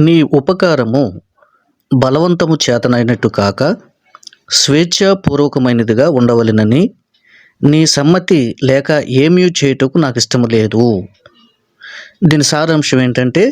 నీ ఉపకారము బలవంతము చేతనైనట్టు కాక స్వేచ్ఛాపూర్వకమైనదిగా ఉండవలెనని నీ సమ్మతి లేక ఏమీ చేయుటకు నాకు ఇష్టము లేదు. దీని సారాంశం ఏంటంటే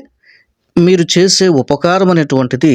మీరు చేసే ఉపకారం అనేటువంటిది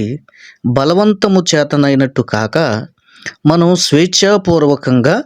బలవంతము చేతనైనట్టు కాక మనం స్వేచ్ఛాపూర్వకంగా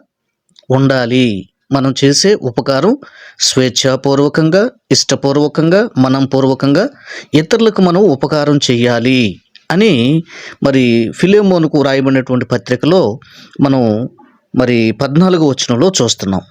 ఉండాలి. మనం చేసే ఉపకారం స్వేచ్ఛాపూర్వకంగా ఇష్టపూర్వకంగా మనం పూర్వకంగా ఇతరులకు మనం ఉపకారం చేయాలి అని మరి ఫిలేమోన్కు రాయబడినటువంటి పత్రికలో మనం మరి పద్నాలుగు వచనంలో చూస్తున్నాం.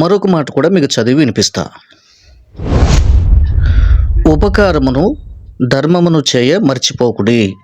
మరొక మాట కూడా మీకు చదివి వినిపిస్తా. ఉపకారమును ధర్మమును చేయ మర్చిపోకుడి.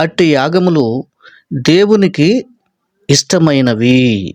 అట్టి యాగములు దేవునికి ఇష్టమైనవి.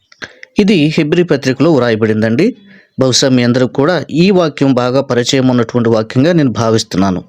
ఇది హిబ్రి పత్రికలో వ్రాయబడిందండి. బహుశా మీ అందరికి కూడా ఈ వాక్యం బాగా పరిచయం ఉన్నటువంటి వాక్యంగా నేను భావిస్తున్నాను.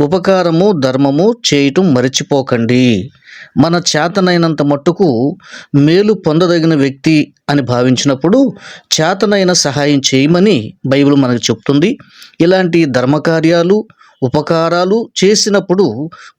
ఉపకారము ధర్మము చేయటం మరిచిపోకండి. మన చేతనైనంత మట్టుకు మేలు పొందదగిన వ్యక్తి అని భావించినప్పుడు చేతనైన సహాయం చేయమని బైబిల్ మనకు చెప్తుంది. ఇలాంటి ధర్మకార్యాలు ఉపకారాలు చేసినప్పుడు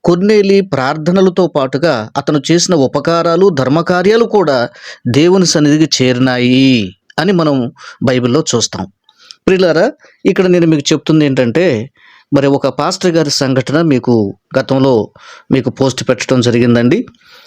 కొన్నేలి ప్రార్థనలతో పాటుగా అతను చేసిన ఉపకారాలు ధర్మకార్యాలు కూడా దేవుని సన్నిధికి చేరినాయి అని మనం బైబిల్లో చూస్తాం. ప్రిలారా ఇక్కడ నేను మీకు చెప్తుంది ఏంటంటే మరి ఒక పాస్టర్ గారి సంఘటన మీకు గతంలో మీకు పోస్ట్ పెట్టడం జరిగిందండి.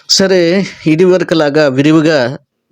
సరే ఇది వరకులాగా విరివిగా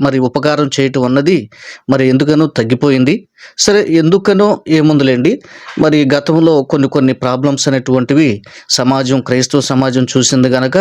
మరి ఉపకారం చేయటం అన్నది మరి ఎందుకనో తగ్గిపోయింది. సరే ఎందుకనో ఏముందులేండి. మరి గతంలో కొన్ని కొన్ని ప్రాబ్లమ్స్ అనేటువంటివి సమాజం క్రైస్తవ సమాజం చూసింది గనక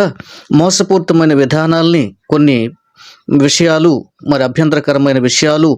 మోసపూరితమైన విధానాల్ని కొన్ని విషయాలు మరి అభ్యంతరకరమైన విషయాలు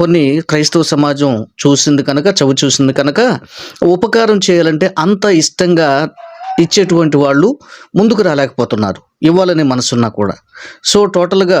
కొన్ని క్రైస్తవ సమాజం చూసింది కనుక చవి చూసింది కనుక ఉపకారం చేయాలంటే అంత ఇష్టంగా ఇచ్చేటువంటి వాళ్ళు ముందుకు రాలేకపోతున్నారు. ఇవ్వాలనే మనసున్నా కూడా. సో టోటల్గా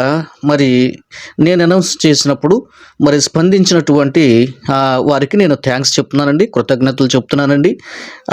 మరి నేను అనౌన్స్ చేసినప్పుడు మరి స్పందించినటువంటి వారికి నేను థ్యాంక్స్ చెప్తున్నానండి కృతజ్ఞతలు చెప్తున్నానండి.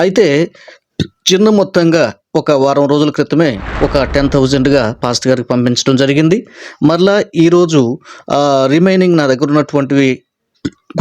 అయితే చిన్న మొత్తంగా ఒక వారం రోజుల క్రితమే ఒక టెన్ థౌజండ్గా పాస్ట్ గారికి పంపించడం జరిగింది. మరలా ఈరోజు రిమైనింగ్ నా దగ్గర ఉన్నటువంటివి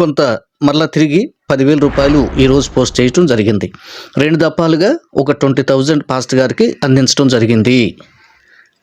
కొంత మరలా తిరిగి పదివేల రూపాయలు ఈరోజు పోస్ట్ చేయటం జరిగింది. రెండు దప్పాలుగా ఒక ట్వంటీ థౌజండ్ పాస్ట్ గారికి అందించడం జరిగింది.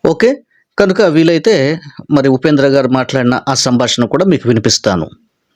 ఓకే. కనుక వీలైతే మరి ఉపేంద్ర గారు మాట్లాడిన ఆ సంభాషణ కూడా మీకు వినిపిస్తాను.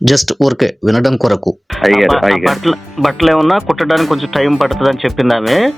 జస్ట్ ఊరికే వినడం కొరకు. బట్టలు బట్టలు ఏమన్నా కుట్టడానికి కొంచెం టైం పడుతుంది అని చెప్పింది ఆమె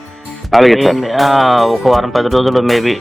అలాగే సార్. ఆ, ఒక వారం పది రోజులు మేబీ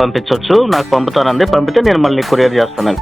పంపించవచ్చు నాకు పంపుతానండి పంపితే నేను మళ్ళీ కొరియర్ చేస్తాను.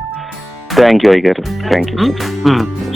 థ్యాంక్ యూ అయ్యారు థ్యాంక్ యూ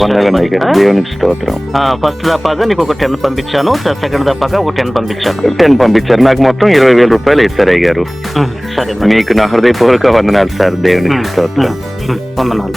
వందగండి అయ్యారు దేవునికి స్తోత్రం. ఫస్ట్ దప్పాగా నీకు ఒక టెన్ పంపించాను సెకండ్ దప్పాగా ఒక టెన్ పంపించాను. టెన్ పంపించారు. నాకు మొత్తం ఇరవై వేల రూపాయలు ఇస్తారు అయ్యారు ఉమ్, సరే మీకు నా హృదయపూర్వక వందనాలు సార్ దేవునికి ఉమ్, స్తోత్రం.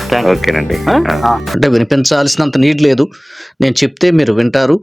థ్యాంక్ ఓకేనండి. అంటే వినిపించాల్సినంత నీడ్ లేదు. నేను చెప్తే మీరు వింటారు.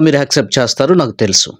మీరు యాక్సెప్ట్ చేస్తారు నాకు తెలుసు.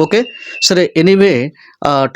ఓకే? సరే ఎనీవే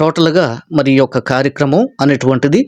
టోటల్గా మరి ఈ యొక్క కార్యక్రమం అనేటువంటిది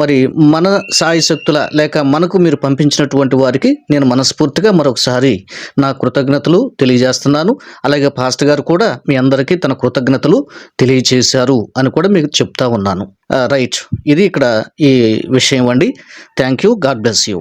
మరి మన సాయి శక్తుల లేక మనకు మీరు పంపించినటువంటి వారికి నేను మనస్ఫూర్తిగా మరొకసారి నా కృతజ్ఞతలు తెలియజేస్తున్నాను. అలాగే పాస్ట్ గారు కూడా మీ అందరికీ తన కృతజ్ఞతలు తెలియజేశారు అని కూడా మీకు చెప్తా ఉన్నాను. రైట్. ఇది ఇక్కడ ఈ విషయం అండి. Thank you. God bless you.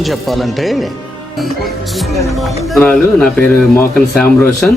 వాస్తవం చెప్పాలంటే? నా పేరు మోకన్ శ్యామ్ రోషన్.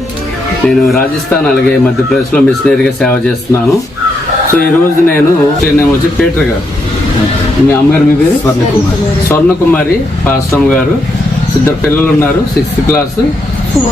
నేను రాజస్థాన్ అలాగే మధ్యప్రదేశ్లో మిషనరీగా సేవ చేస్తున్నాను. సో ఈరోజు నేను నేను వచ్చి పీటర్ గారు. మీ అమ్మగారు మీ పేరు? స్వర్ణకుమారి. స్వర్ణకుమారి పాస్టమ్ గారు. ఇద్దరు పిల్లలు ఉన్నారు. Sixth class.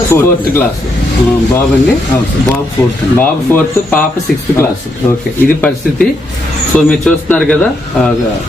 ఫోర్త్. క్లాస్. బాబు అండి బాబు ఫోర్త్. బాబు ఫోర్త్ పాప సిక్స్త్ క్లాస్. ఓకే. ఇది పరిస్థితి. సో మీరు చూస్తున్నారు కదా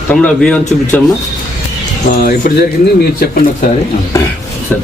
తమ్ముడు బియ్యం చూపించమ్మా. ఎప్పుడు జరిగింది? మీరు చెప్పండి ఒకసారి. సరే.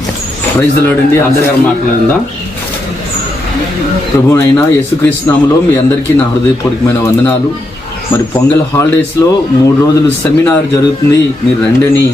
ప్రైజ్ లోడండి అందరికీ మాట్లాడిందా ప్రభునైనా యేసుక్రీస్తునాములో మీ అందరికీ నా హృదయపూర్వకమైన వందనాలు. మరి పొంగల్ హాలిడేస్లో మూడు రోజులు సెమినార్ జరుగుతుంది. మీరు రండని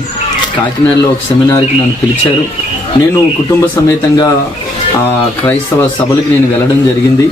కాకినాడలో ఒక సెమినార్కి నన్ను పిలిచారు. నేను కుటుంబ సమేతంగా ఆ క్రైస్తవ సభలకు నేను వెళ్ళడం జరిగింది.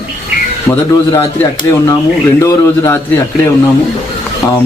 మొదటి రోజు రాత్రి అక్కడే ఉన్నాము. రెండవ రోజు రాత్రి అక్కడే ఉన్నాము.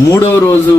మూడవ రోజు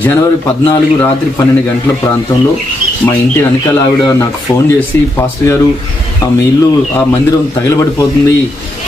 జనవరి పద్నాలుగు రాత్రి పన్నెండు గంటల ప్రాంతంలో మా ఇంటి వెనకాల ఆవిడ నాకు ఫోన్ చేసి పాస్టర్ గారు ఆ మీ ఇల్లు ఆ మందిరం తగలబడిపోతుంది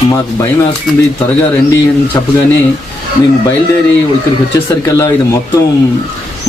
మాకు భయం వేస్తుంది త్వరగా రండి అని చెప్పగానే మేము బయలుదేరి ఇక్కడికి వచ్చేసరికల్లా ఇది మొత్తం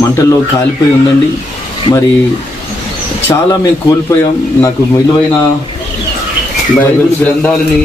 మంటల్లో కాలిపోయి ఉందండి. మరి చాలా మేము కోల్పోయాం. నాకు విలువైన బైబిల్ గ్రంథాలని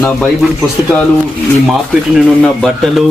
నా బైబిల్ పుస్తకాలు ఈ మార్కెట్ ఉన్న బట్టలు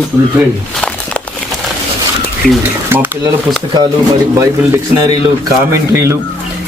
మా పిల్లల పుస్తకాలు మరి బైబిల్ డిక్షనరీలు కామెంటరీలు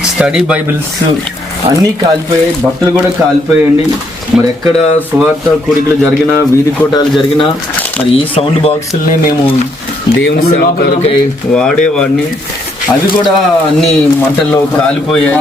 స్టడీ బైబిల్స్ అన్నీ కాలిపోయాయి. బట్టలు కూడా కాలిపోయాయండి. మరి ఎక్కడ సువార్త కూడికలు జరిగినా వీధి కోటాలు జరిగినా మరి ఈ సౌండ్ బాక్సుల్ని మేము దేవుని సేవ కొరకై వాడేవాడిని. అవి కూడా అన్ని మంటల్లో కాలిపోయాయి.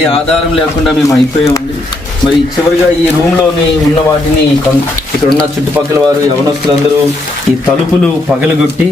ఏ ఆధారం లేకుండా మేము అయిపోయామండి. మరి చివరిగా ఈ రూమ్లోని ఉన్న వాటిని ఇక్కడ ఉన్న చుట్టుపక్కల వారు యవనస్తులందరూ ఈ తలుపులు పగలగొట్టి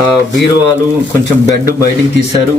ఆ, బీరువాలు కొంచెం బెడ్ బయటికి తీశారు.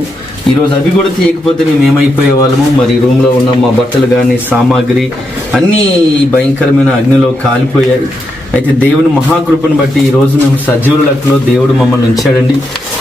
ఈరోజు అవి కూడా తీయకపోతే మేము ఏమైపోయే వాళ్ళము. మరి ఈ రూమ్లో ఉన్న మా బట్టలు కానీ సామాగ్రి అన్నీ ఈ భయంకరమైన అగ్నిలో కాలిపోయాయి. అయితే దేవుని మహాకృపను బట్టి ఈ రోజు మేము సజీవుల లెక్కలో దేవుడు మమ్మల్ని ఉంచాడండి.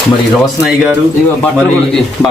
మరి రోషనాయ్ గారు.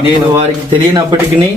నేను వారికి తెలియనప్పటికీ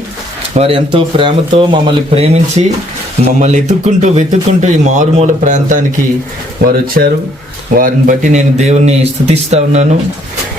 వారు ఎంతో ప్రేమతో మమ్మల్ని ప్రేమించి మమ్మల్ని ఎత్తుక్కుంటూ వెతుక్కుంటూ ఈ మారుమూల ప్రాంతానికి వారు వచ్చారు. వారిని బట్టి నేను దేవుణ్ణి స్థుతిస్తా ఉన్నాను.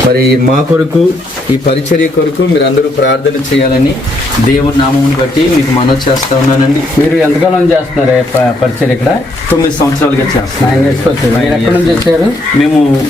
మరి మా కొరకు ఈ పరిచర్య కొరకు మీరు అందరూ ప్రార్థన చేయాలని దేవుని నామముని బట్టి మీకు మనవి చేస్తా ఉన్నానండి. మీరు ఎంతకాలం చేస్తున్నారు ఈ ప- పరిచయం ఇక్కడ? తొమ్మిది సంవత్సరాలుగా చేస్తాను నైన్ ఇయర్స్ వచ్చారు మీరు ఎక్కడి నుంచి వచ్చారు? మేము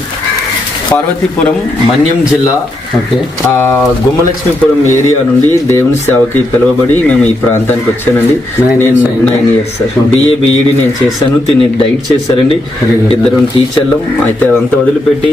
పార్వతీపురం మన్యం జిల్లా ఓకే. ఆ గుమ్మలక్ష్మీపురం ఏరియా నుండి దేవుని సేవకి పిలువబడి మేము ఈ ప్రాంతానికి వచ్చానండి. నేను? Nine years sir BA B Ed నేను చేశాను తిని డైట్ చేశారండి. ఇద్దరం టీచర్లం అయితే అదంతా వదిలిపెట్టి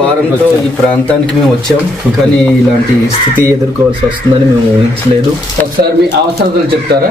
భారంతో. ఈ ప్రాంతానికి మేము వచ్చాం. కానీ ఇలాంటి స్థితి ఎదుర్కోవాల్సి వస్తుందని మేము ఊహించలేదు. ఒకసారి మీ అవసరాలు చెప్తారా?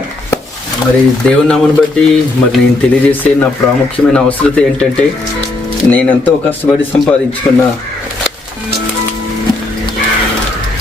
మరి దేవుని నామను బట్టి మరి నేను తెలియజేసే నా ప్రాముఖ్యమైన అవసరత ఏంటంటే నేను ఎంతో కష్టపడి సంపాదించుకున్న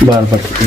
బాధపడి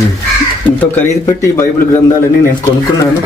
ఎంతో ఖరీదు పెట్టి ఈ బైబిల్ గ్రంథాలని నేను కొనుక్కున్నాను.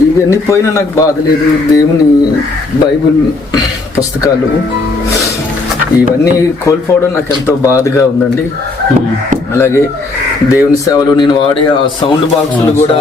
ఇవన్నీ పోయినా నాకు బాధ లేదు. దేవుని బైబిల్ పుస్తకాలు ఇవన్నీ కోల్పోవడం నాకు ఎంతో బాధగా ఉందండి. అలాగే దేవుని సేవలో నేను వాడే ఆ సౌండ్ బాక్సులు కూడా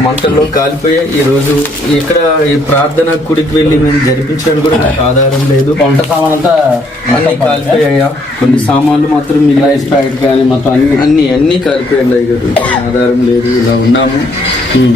మంటల్లో కాలిపోయాయి. ఈ రోజు ఇక్కడ ఈ ప్రార్థన గుడికి వెళ్ళి మేము జరిపించడానికి కూడా ఆధారం లేదు. వంట సామాన్ అంతా అన్ని కాలిపోయాయా? కొన్ని సామాన్లు మాత్రం రైస్ ప్యాకెట్ కానీ మొత్తం అన్ని. అన్ని అన్ని కలిపేయండి అయ్యగారు ఆధారం లేదు. ఇలా ఉన్నాము.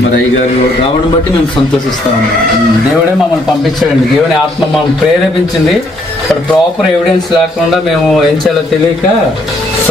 మరి అయ్యగారు రావడం బట్టి మేము సంతోషిస్తా ఉన్నాం. దేవుడే మమ్మల్ని పంపించాడండి. దేవుని ఆత్మ మమ్మల్ని ప్రేరేపించింది. ఇక్కడ ప్రాపర్ ఎవిడెన్స్ లేకుండా మేము ఏం చేయాలో తెలియక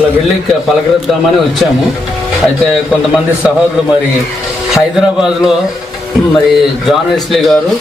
అలా వెళ్ళి పలకరిద్దామని వచ్చాము. అయితే కొంతమంది సహోదరులు మరి హైదరాబాద్లో మరి జాన్ వెస్లీ గారు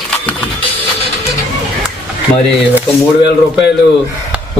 మరి ఒక మూడు వేల రూపాయలు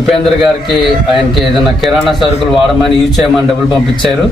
ఉపేంద్ర గారికి ఆయనకి ఏదైనా కిరాణా సరుకులు వాడమని యూజ్ చేయమని డబ్బులు పంపించారు.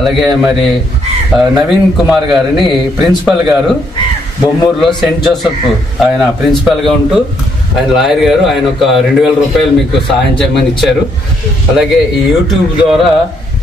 అలాగే మరి నవీన్ కుమార్ గారిని ప్రిన్సిపల్ గారు బొమ్మూరులో సెయింట్ జోసెఫ్ ఆయన ప్రిన్సిపల్గా ఉంటూ ఆయన లాయర్ గారు ఆయన ఒక రెండు వేల రూపాయలు మీకు సహాయం చేయమని ఇచ్చారు. అలాగే ఈ యూట్యూబ్ ద్వారా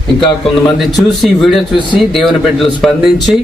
ఇంకా కొంతమంది చూసి వీడియో చూసి దేవుని బిడ్డలు స్పందించి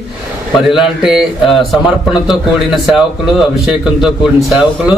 మరి ఇలాంటి సమర్పణతో కూడిన సేవకులు అభిషేకంతో కూడిన సేవకులు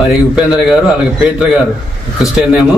మరి ఉపేంద్ర గారు అలాగే పీటర్ గారు క్రిస్టియన్ నేము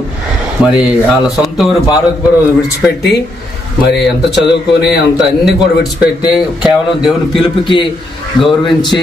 మరి వాళ్ళ సొంత ఊరు పార్వతీపురం విడిచిపెట్టి మరి ఎంత చదువుకొని అంత అన్ని కూడా విడిచిపెట్టి కేవలం దేవుని పిలుపుకి గౌరవించి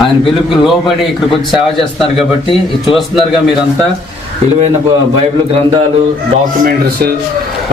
ఆయన పిలుపుకి లోబడి ఇక్కడికి వచ్చి సేవ చేస్తున్నారు కాబట్టి చూస్తున్నారుగా మీరంతా. విలువైన బ- బైబిల్ గ్రంథాలు డాక్యుమెంటరీస్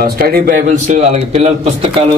స్టడీ బైబిల్స్ అలాగే పిల్లల పుస్తకాలు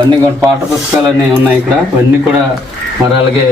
అన్ని కూడా పాఠ పుస్తకాలు అన్నీ ఉన్నాయి ఇక్కడ. అవన్నీ కూడా మరి అలాగే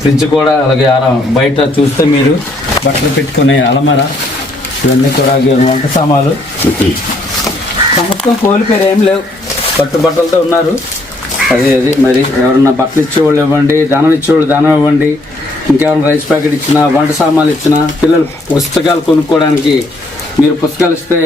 ఫ్రిడ్జ్ కూడా అలాగే బయట చూస్తే మీరు బట్టలు పెట్టుకునే అలమర. ఇవన్నీ కూడా వంట సామాలు సమస్తం కోల్పోయారు ఏం లేవు. కట్టుబట్టలతో ఉన్నారు. అదే అది మరి ఎవరన్నా బట్టలు ఇచ్చేవాళ్ళు ఇవ్వండి దానం ఇచ్చేవాళ్ళు దానం ఇవ్వండి ఇంకేమైనా రైస్ ప్యాకెట్ ఇచ్చినా వంట సామాన్లు ఇచ్చినా పిల్లలు పుస్తకాలు కొనుక్కోవడానికి మీరు పుస్తకాలు ఇస్తే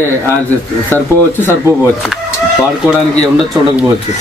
సరిపోవచ్చు సరిపోవచ్చు వాడుకోవడానికి ఉండొచ్చు ఉండకపోవచ్చు.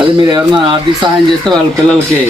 అది మీరు ఎవరైనా ఆర్థిక సహాయం చేస్తే వాళ్ళ పిల్లలకి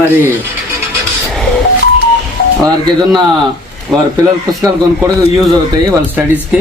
మరి వారికి ఏదన్నా వారి పిల్లల పుస్తకాలు కొనుక్కోవడానికి యూజ్ అవుతాయి వాళ్ళ స్టడీస్కి.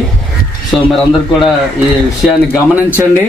సో మరి అందరు కూడా ఈ విషయాన్ని గమనించండి.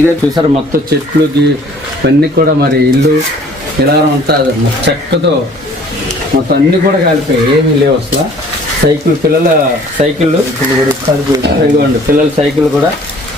ఇదే చూసారు మొత్తం చెట్లుకి ఇవన్నీ కూడా మరి ఇల్లు ఇలా అంతా చెక్కతో మొత్తం అన్ని కూడా కాలిపోయాయి. ఏమీ లేవు అసలు. సైకిల్ పిల్లల సైకిళ్ళు. ఇదిగోండి పిల్లల సైకిల్ కూడా.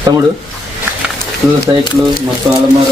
తమ్ముడు పిల్లల సైకిల్ మొత్తం అలమార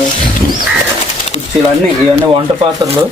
కుర్చీలు అన్నీ ఇవన్నీ వంట పాత్రలు.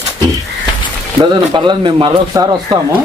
బ్రదర్ పర్లేదు మేము మరొకసారి వస్తాము.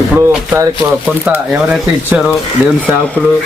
ఇప్పుడు ఒకసారి కొ- కొంత ఎవరైతే ఇచ్చారో దేవుని సేవకులు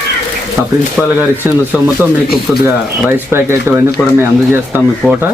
ఆ ప్రిన్సిపాల్ గారు ఇచ్చిన సొమ్ముతో మీకు కొద్దిగా రైస్ ప్యాకెట్ ఇవన్నీ కూడా మేము అందజేస్తాం మీ పూట.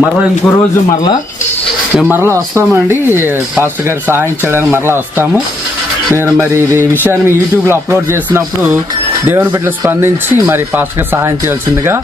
మరలా ఇంకో రోజు మరలా మేము మరలా వస్తామండి. పాస్టర్ గారు సహాయం చేయడానికి మరలా వస్తాము. మీరు మరి ఇది విషయాన్ని మీ యూట్యూబ్లో అప్లోడ్ చేసినప్పుడు దేవుని బిడ్డలు స్పందించి మరి పాస్టర్ గారు సహాయం చేయాల్సిందిగా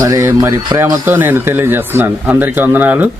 మరి మరి ప్రేమతో నేను తెలియజేస్తున్నాను. అందరికీ వందనాలు.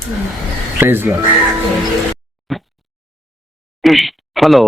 Praise God hello.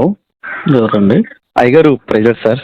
ఎవరండి? అయ్యగారు ప్రెజర్ సార్.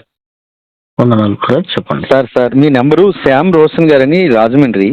వందనాలు కూడా చెప్పండి. సార్ సార్ మీ నెంబరు శ్యామ్ రోషన్ గారని రాజమండ్రి.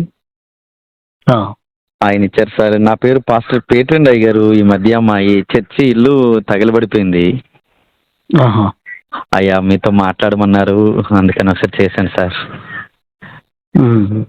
ఆయన ఇచ్చారు సార్. నా పేరు పాస్టర్ పేటరెండ్ అయ్యారు ఈ మధ్య మా ఈ చర్చి ఇల్లు తగలబడిపోయింది. అయ్యా మీతో మాట్లాడమన్నారు. అందుకని ఒకసారి చేశాను సార్. ఉమ్,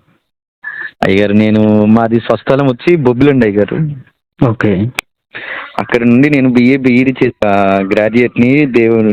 అయ్యగారు నేను మాది స్వస్థలం వచ్చి బొబ్బిలండి అయ్యగారు. ఓకే. అక్కడ నుండి నేను బిఏ బీఈడి చేసా గ్రాడ్యుయేట్ని దేవుని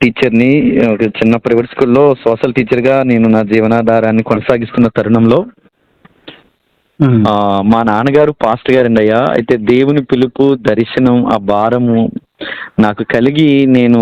టీచర్ని ఒక చిన్న ప్రైవేట్ స్కూల్లో సోషల్ టీచర్గా నేను నా జీవనాధారాన్ని కొనసాగిస్తున్న తరుణంలో మా నాన్నగారు పాస్టర్ గారండి అయ్యా అయితే దేవుని పిలుపు దర్శనం ఆ భారము నాకు కలిగి నేను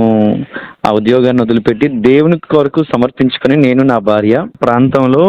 ఆ ఉద్యోగాన్ని వదిలిపెట్టి దేవుని కొరకు సమర్పించుకొని నేను నా భార్య ప్రాంతంలో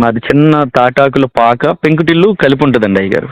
మాది చిన్న తాటాకుల పాక పెంకుటిల్లు కలిపి ఉంటుందండి అయ్యగారు.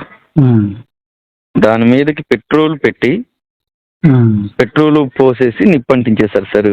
దాని మీదకి పెట్రోల్ పెట్టి పెట్రోల్ పోసేసి నిప్పంటించేశారు సార్.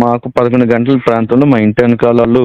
మాకు పదకొండు గంటల ప్రాంతంలో మా ఇంటి వెనకాలలో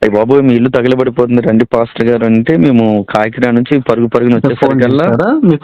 అయ్యి బాబు మీ ఇల్లు తగలబడిపోతుంది రండి పాస్టర్ గారు అంటే మేము కాకినాడ నుంచి పరుగు పరుగున వచ్చేసరికల్లా?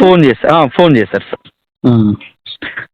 ఫోన్ చేశారు? ఫోన్ చేశారు సార్.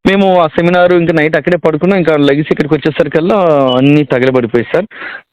మేము ఆ సెమినార్ ఇంకా నైట్ అక్కడే పడుకున్నాం. ఇంకా లెగిసి ఇక్కడికి వచ్చేసరికల్లా అన్నీ తగలబడిపోయాయి సార్.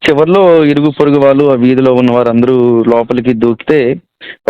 చివరిలో ఇరుగు పొరుగు వాళ్ళు ఆ వీధిలో ఉన్న వారు అందరూ లోపలికి దూకితే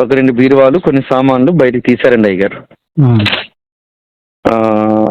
ఒక రెండు బీరువాలు కొన్ని సామాన్లు బయటకు తీశారండి అయ్యగారు.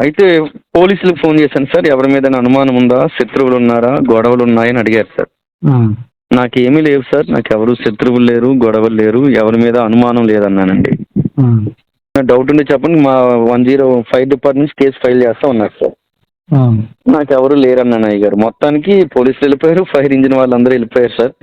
అయితే పోలీసులకు ఫోన్ చేశాను సార్. ఎవరి మీద అనుమానం ఉందా? శత్రువులు ఉన్నారా? గొడవలు ఉన్నాయని అడిగారు సార్. నాకేమీ లేవు సార్. నాకు ఎవరు శత్రువులు లేరు గొడవలు లేరు. ఎవరి మీద అనుమానం లేదన్నానండి. డౌట్ ఉంటే చెప్పండి. మా one zero five departments case file చేస్తా ఉన్నారు సార్. నాకు ఎవరు లేరన్నాను అయ్య గారు. మొత్తానికి పోలీసులు వెళ్ళిపోయారు ఫైర్ ఇంజిన్ వాళ్ళందరూ వెళ్ళిపోయారు సార్.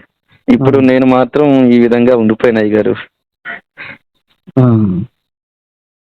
ఇప్పుడు నేను మాత్రం ఈ విధంగా ఉండిపోయాను అయ్య గారు.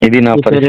ఇది నా? పీటర్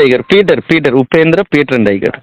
అయ్య గారు. పీటర్ పీటర్ ఉపేంద్ర పీటర్ అండి అయ్య గారు.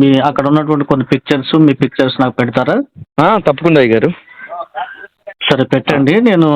మీ అక్కడ ఉన్నటువంటి కొన్ని పిక్చర్స్ మీ పిక్చర్స్ నాకు పెడతారా? తప్పకుండా అయ్య గారు. సరే పెట్టండి. నేను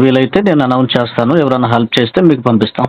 వీలైతే నేను అనౌన్స్ చేస్తాను. ఎవరైనా హెల్ప్ చేస్తే మీకు పంపిస్తాం.